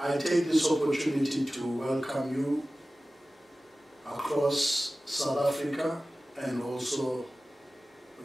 I take this opportunity to welcome you across South Africa and also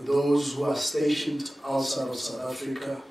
those who are stationed outside of South Africa,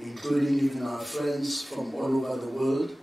including even our friends from all over the world.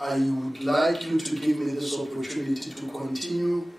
I would like you to give me this opportunity to continue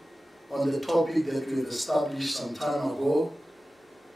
on the topic that we have established some time ago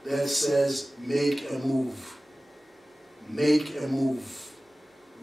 that says, make a move. Make a move.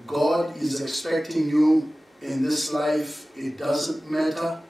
God is expecting you in this life. It doesn't matter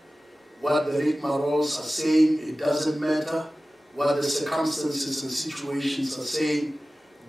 what the rigmaroles are saying. It doesn't matter what the circumstances and situations are saying.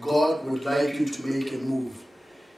God would like you to make a move.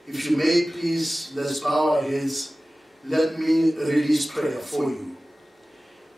If you may, please, let's bow our heads. Let me release prayer for you.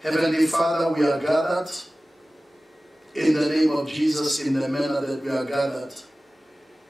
Heavenly Father, we are gathered in the name of Jesus in the manner that we are gathered.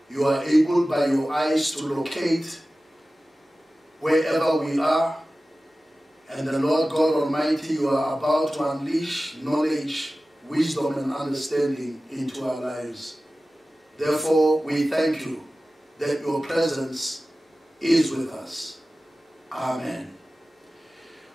You are able by your eyes to locate wherever we are. And the Lord God Almighty, you are about to unleash knowledge, wisdom, and understanding into our lives. Therefore, we thank you that your presence is with us. Amen.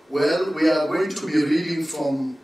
Well, we are going to be reading from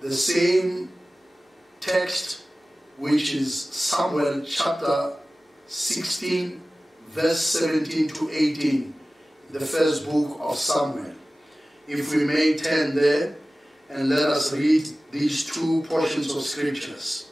the same text, which is Samuel chapter 16, verse 17 to 18, the first book of Samuel. If we may turn there and let us read these two portions of scriptures.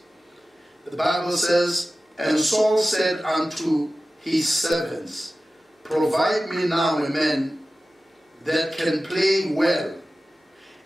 The Bible says, And Saul said unto his servants, Provide me now a man that can play well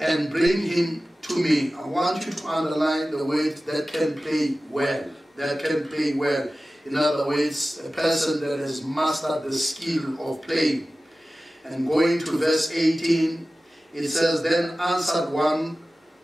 and bring him to me. I want you to underline the word that can play well. That can play well. In other words, a person that has mastered the skill of playing. And going to verse 18, it says, Then answered one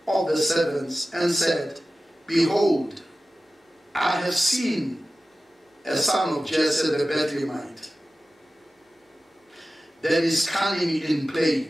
of the servants and said, Behold, I have seen a son of Jesse the Bethlehemite that is cunning in play,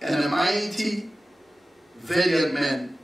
and a mighty, valiant man,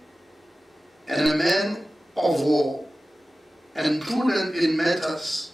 and a man of war, and prudent in matters,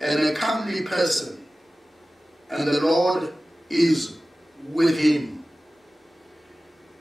and a comely person, and the Lord is with him.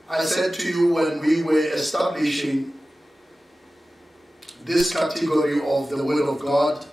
I said to you when we were establishing this category of the Word of God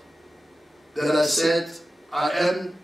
that I said I am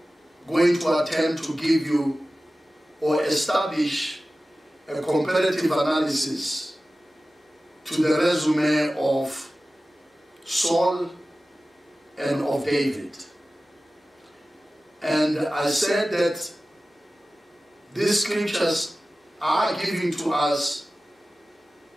going to attempt to give you or establish a comparative analysis to the resume of Saul and of David. And I said that these scriptures are giving to us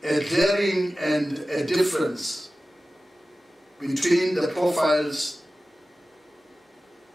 a glaring and a difference between the profiles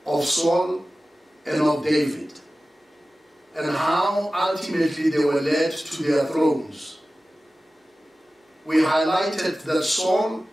of Saul and of David, and how ultimately they were led to their thrones. We highlighted that Saul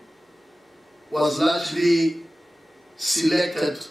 was largely selected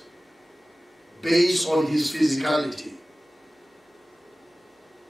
based on his physicality.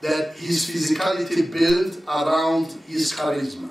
That his physicality built around his charisma.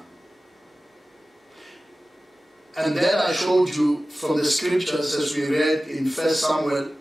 And then I showed you from the scriptures as we read in 1 Samuel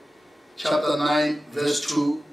chapter 9, verse 2,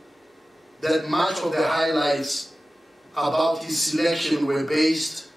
that much of the highlights about his selection were based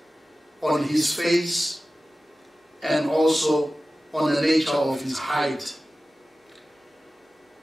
on his face and also on the nature of his height.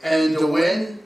And when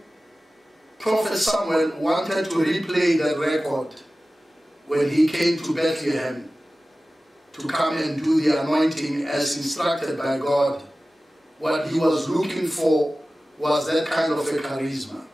Prophet Samuel wanted to replay that record when he came to Bethlehem to come and do the anointing as instructed by God, what he was looking for was that kind of a charisma.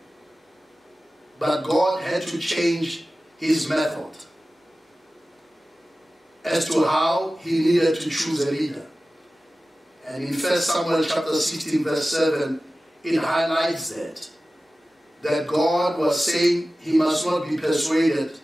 But God had to change his method as to how he needed to choose a leader. And in 1 Samuel chapter 16, verse 7, it highlights that. That God was saying he must not be persuaded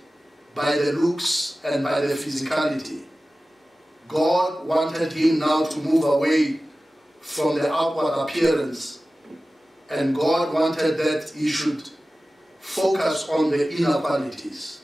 by the looks and by the physicality. God wanted him now to move away from the outward appearance and God wanted that he should focus on the inner qualities.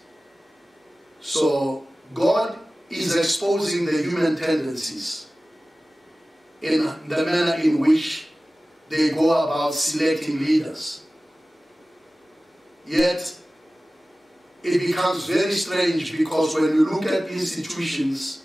So God is exposing the human tendencies in the manner in which they go about selecting leaders. Yet, it becomes very strange because when you look at institutions,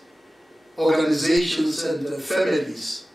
organizations, and families,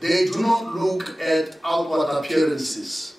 they do not look at outward appearances.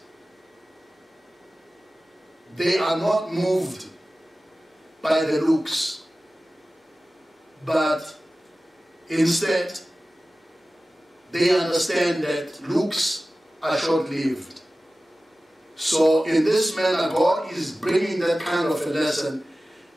They are not moved by the looks, but instead, they understand that looks are short lived. So, in this manner, God is bringing that kind of a lesson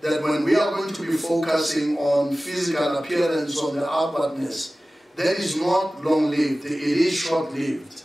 that when we are going to be focusing on physical appearance, on the outwardness, that is not long lived, it is short lived.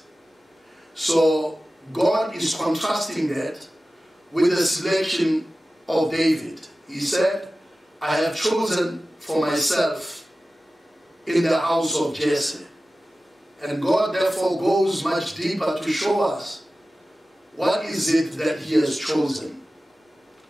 So, God is contrasting that with the selection of David. He said, I have chosen for myself in the house of Jesse. And God therefore goes much deeper to show us what is it that he has chosen.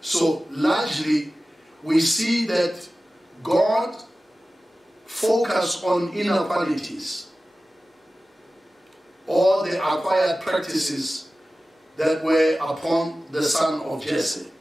So largely, we see that God focused on inner qualities or the acquired practices that were upon the son of Jesse.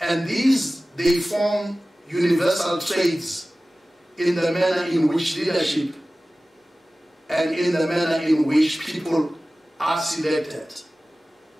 And these, they form universal traits in the manner in which leadership and in the manner in which people are selected.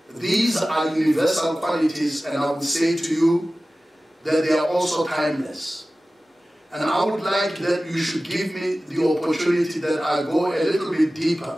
These are universal qualities, and I would say to you that they are also timeless. And I would like that you should give me the opportunity that I go a little bit deeper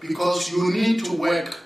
because you need to work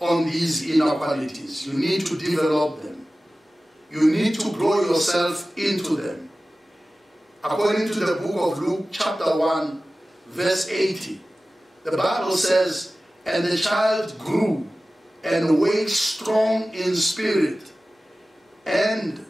on these inner qualities. You need to develop them. You need to grow yourself into them. According to the book of Luke, chapter 1, verse 80, the Bible says, And the child grew and waxed strong in spirit and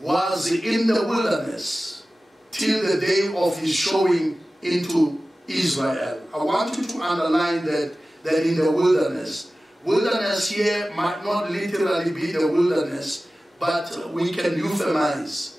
was in the wilderness till the day of his showing into Israel. I want you to underline that, that in the wilderness. Wilderness here might not literally be the wilderness, but we can euphemize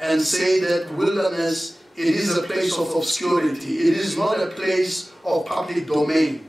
and say that wilderness it is a place of obscurity. It is not a place of public domain.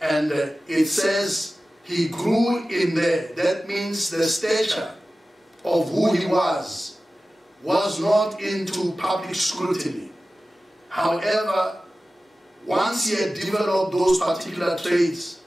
And uh, it says he grew in there. That means the stature of who he was was not into public scrutiny. However, once he had developed those particular traits,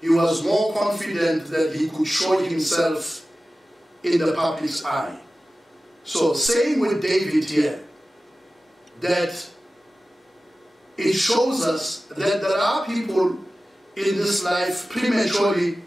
he was more confident that he could show himself in the public's eye. So, same with David here, that it shows us that there are people in this life prematurely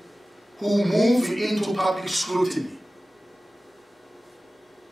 who move into public scrutiny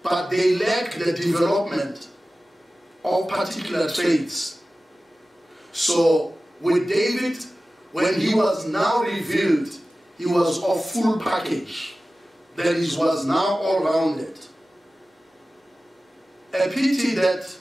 but they lack the development of particular traits. So, with David, when he was now revealed, he was of full package. That is, was now all rounded. A pity that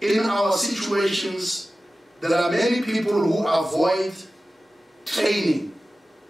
in our situations, there are many people who avoid training.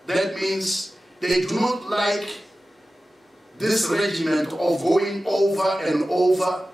That means they do not like this regiment of going over and over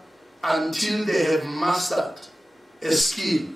until they have mastered a skill.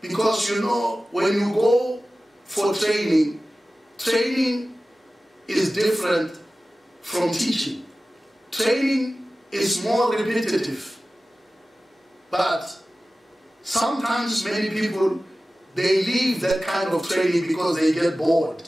Because you know, when you go for training, training is different from teaching. Training is more repetitive. But sometimes many people they leave that kind of training because they get bored.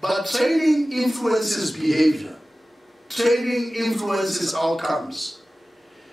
But training influences behavior. Training influences outcomes.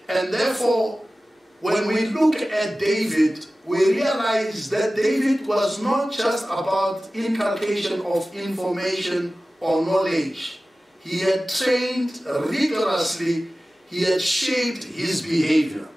And therefore, when we look at David, we realize that David was not just about inculcation of information or knowledge. He had trained rigorously, he had shaped his behavior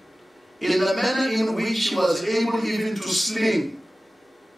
in a manner in which he was able even to sling,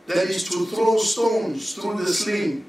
that is, to throw stones through the sling.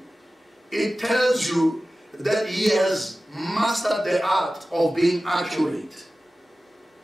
It tells you that he has mastered the art of being accurate.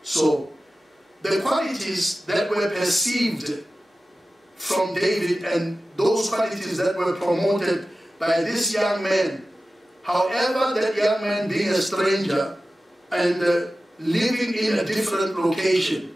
So, the qualities that were perceived from David and those qualities that were promoted by this young man, however, that young man being a stranger and uh, living in a different location,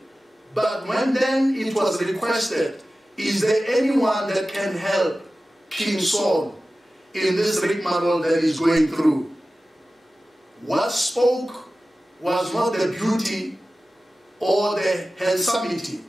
But when then it was requested, is there anyone that can help King Saul in this rigmarole that he's going through? What spoke was not the beauty or the handsomity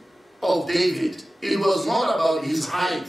of David. It was not about his height,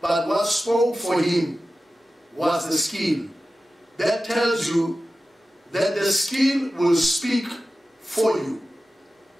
but what spoke for him was the skill. That tells you that the skill will speak for you.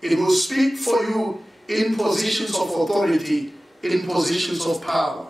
It will speak for you in positions of authority, in positions of power.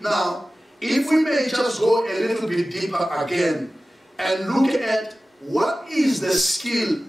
Now, if we may just go a little bit deeper again and look at what is the skill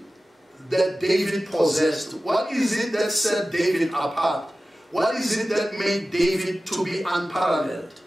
that David possessed? What is it that set David apart? What is it that made David to be unparalleled?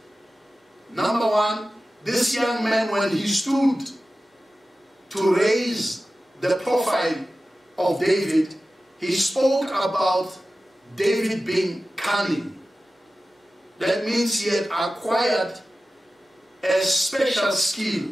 Number one, this young man, when he stood to raise the profile of David, he spoke about David being cunning. That means he had acquired a special skill.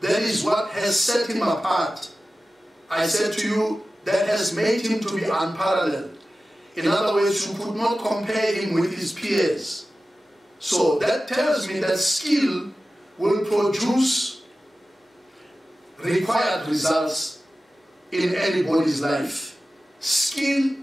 That is what has set him apart. I said to you, that has made him to be unparalleled. In other words, you could not compare him with his peers. So that tells me that skill will produce required results in anybody's life. Skill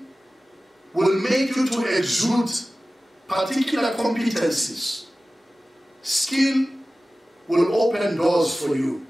will make you to exude particular competencies. Skill will open doors for you.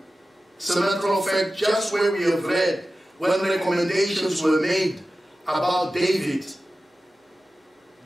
As a matter of fact, just where we have read, when recommendations were made about David,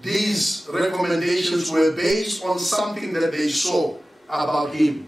these recommendations were based on something that they saw about him.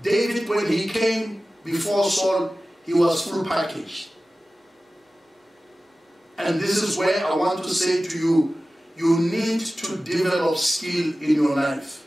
David, when he came before Saul, he was full packaged. And this is where I want to say to you, you need to develop skill in your life.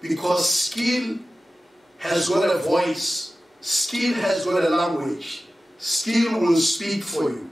Because skill has got a voice, skill has got a language, skill will speak for you.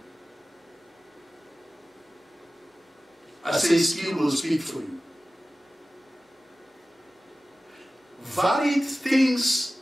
I say skill will speak for you. Varied things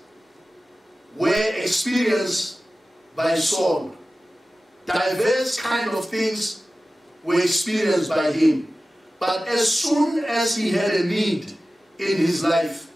were experienced by Saul. Diverse kind of things were experienced by him. But as soon as he had a need in his life,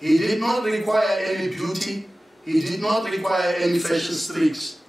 he did not require any beauty, he did not require any fashion streaks,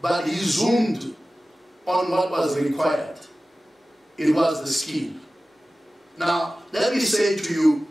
but he zoomed on what was required. It was the skill. Now, let me say to you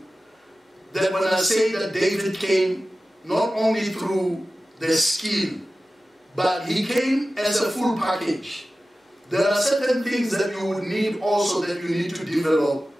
that when I say that David came not only through the skill, but he came as a full package. There are certain things that you would need also that you need to develop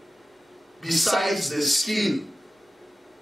besides the skill.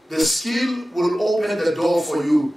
The skill will open the door for you.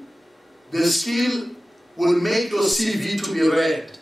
The skill will make your CV to be read.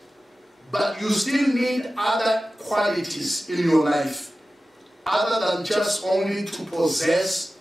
But you still need other qualities in your life other than just only to possess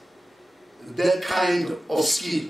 that kind of skill.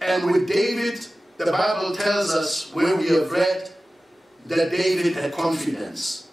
And with David, the Bible tells us where we have read that David had confidence.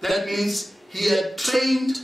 That means he had trained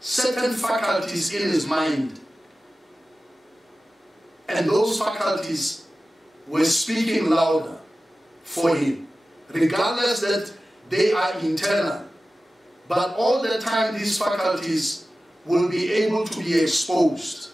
certain faculties in his mind. And those faculties were speaking louder for him, regardless that they are internal. But all the time, these faculties will be able to be exposed.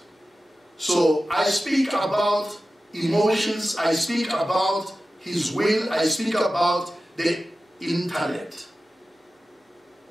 So I speak about emotions, I speak about his will, I speak about the intellect.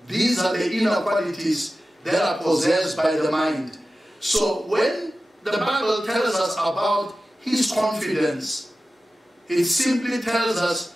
These are the inner qualities that are possessed by the mind. So when the Bible tells us about his confidence, it simply tells us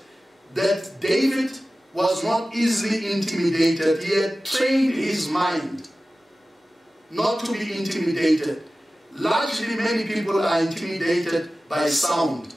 that David was not easily intimidated. He had trained his mind not to be intimidated. Largely, many people are intimidated by sound.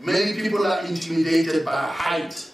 Many people are intimidated by height.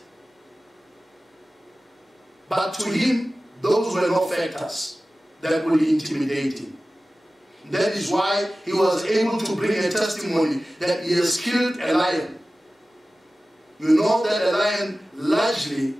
But to him, those were no factors that would intimidate him. That is why he was able to bring a testimony that he has killed a lion. You know that a lion largely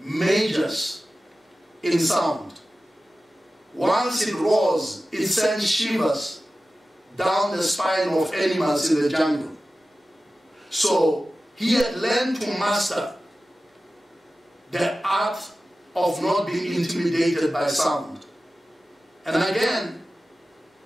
majors in sound. Once it roars, it sends shivers down the spine of animals in the jungle. So he had learned to master the art of not being intimidated by sound. And again,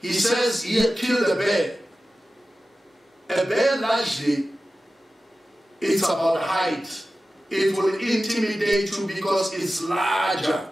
he says he had killed a bear. A bear largely, it's about height. It will intimidate you because it's larger.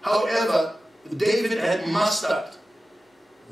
However, David had mastered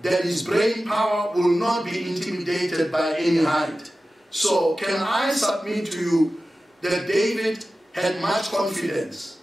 that his brain power will not be intimidated by any height. So, can I submit to you that David had much confidence?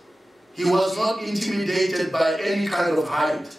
He was not intimidated by any kind of height.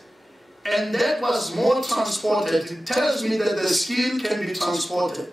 And that was more transported. It tells me that the skill can be transported.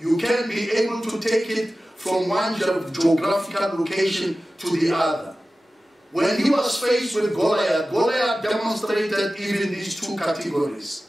You can be able to take it from one geographical location to the other. When he was faced with Goliath, Goliath demonstrated even these two categories.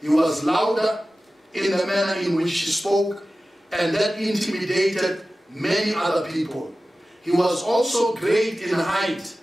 He was louder in the manner in which he spoke, and that intimidated many other people. He was also great in height.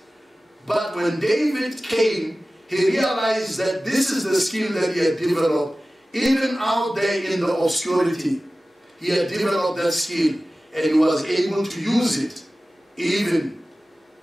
But when David came, he realized that this is the skill that he had developed. Even out there in the obscurity, he had developed that skill and he was able to use it even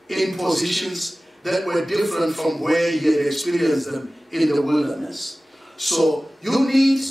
in positions that were different from where he had experienced them in the wilderness. So you need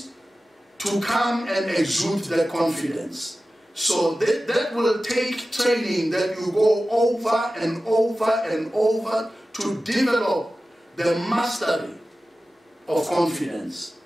to come and exude that confidence. So that, that will take training that you go over and over and over to develop the mastery of confidence.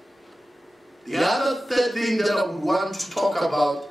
The other third thing that I would want to talk about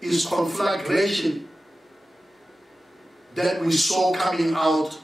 is conflagration that we saw coming out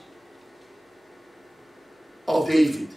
of David.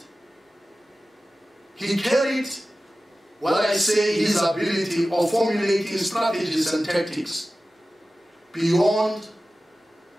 He carried what I say his ability of formulating strategies and tactics beyond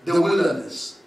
the wilderness.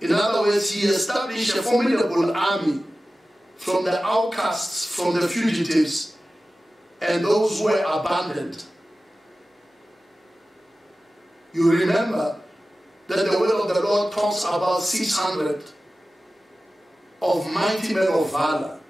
In other words, he established a formidable army from the outcasts, from the fugitives, and those who were abandoned. You remember that the word of the Lord talks about 600 of mighty men of valor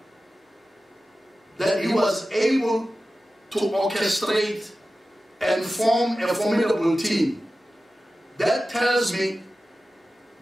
that he was able to orchestrate and form a formidable team. That tells me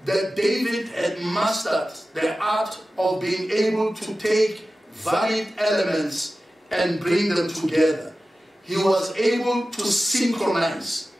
that David had mastered the art of being able to take varied elements and bring them together. He was able to synchronize.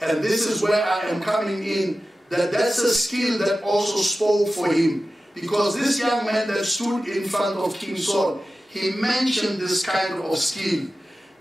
And this is where I am coming in, that that's a skill that also spoke for him. Because this young man that stood in front of King Saul, he mentioned this kind of skill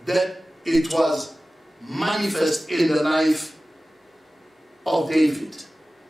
that it was manifest in the life of David.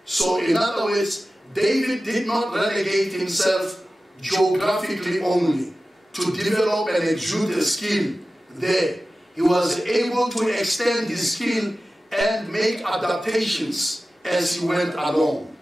So, in other words, David did not relegate himself geographically only to develop and exude a skill there. He was able to extend his skill and make adaptations as he went along.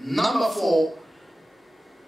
Number four,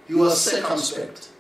he was circumspect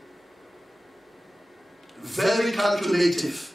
very calculative,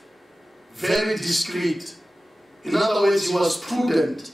very discreet. In other words, he was prudent,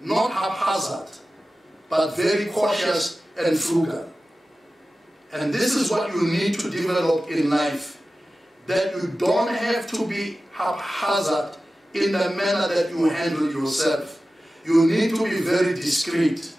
not haphazard, but very cautious and frugal. And this is what you need to develop in life. That you don't have to be haphazard in the manner that you handle yourself. You need to be very discreet.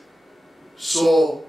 So,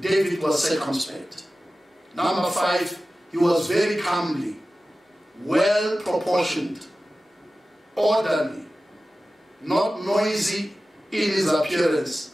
David was circumspect. Number five, he was very comely, well proportioned, orderly, not noisy in his appearance.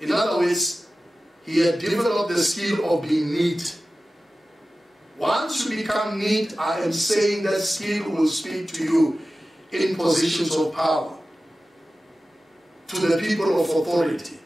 In other words, he had developed the skill of being neat. Once you become neat, I am saying that skill will speak to you in positions of power, to the people of authority.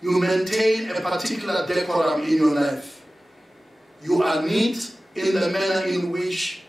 You maintain a particular decorum in your life. You are neat in the manner in which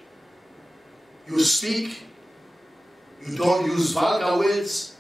you speak. You don't use vulgar words.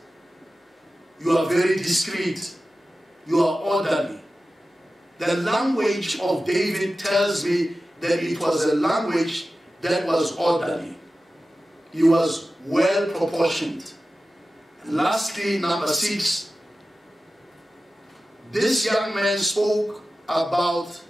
You are very discreet. You are orderly. The language of David tells me that it was a language that was orderly. He was well proportioned. Lastly, number six, this young man spoke about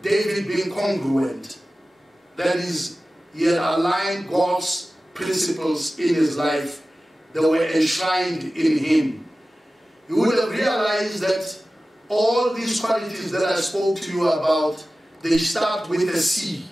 David being congruent. That is, he had aligned God's principles in his life that were enshrined in him. You would have realized that all these qualities that I spoke to you about, they start with a C.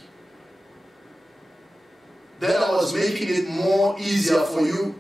Then I was making it more easier for you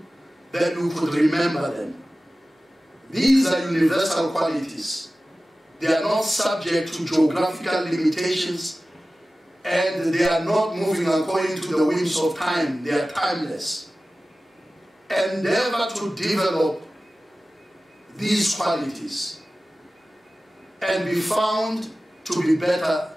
that you could remember them. These are universal qualities. They are not subject to geographical limitations and they are not moving according to the winds of time. They are timeless. Endeavor to develop these qualities and be found to be better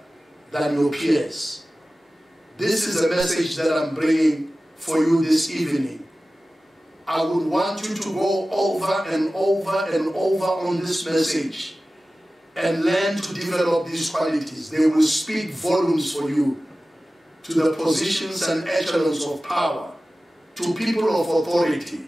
than your peers. This is a message that I'm bringing for you this evening. I would want you to go over and over and over on this message and learn to develop these qualities. They will speak volumes for you to the positions and echelons of power, to people of authority.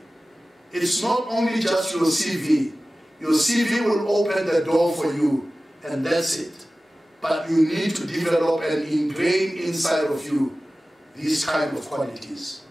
It's not only just your CV. Your CV will open the door for you, and that's it. But you need to develop and ingrain inside of you these kind of qualities.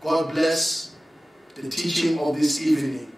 God bless the teaching of this evening.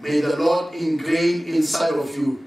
May the Lord ingrain inside of you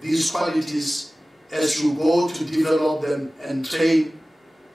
these qualities as you go to develop them and train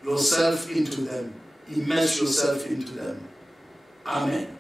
yourself into them, immerse yourself into them. Amen.